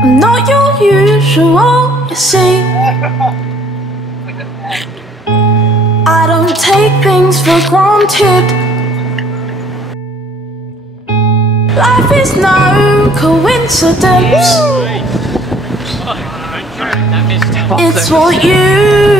I'm not your usual, you see. I don't take things for granted. Life is no coincidence. It's what you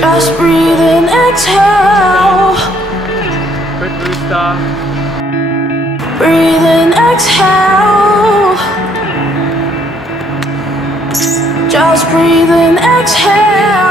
Just breathe and exhale. Quick rooster. Breathe and exhale. Just breathe and exhale.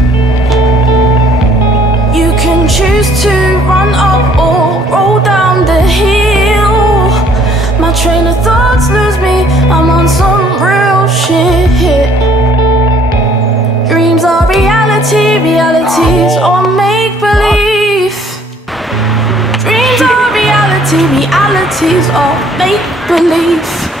all make believe.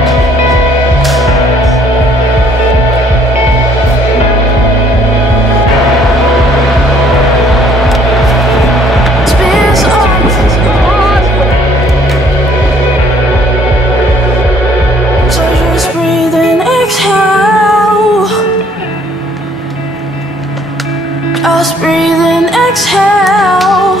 us breathe and exhale.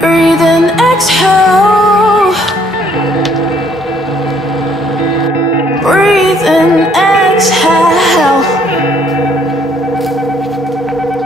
Breathe and exhale. Breathe and exhale.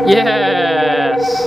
Yes,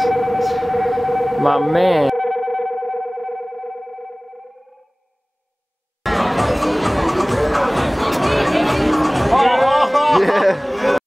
my man. Yeah.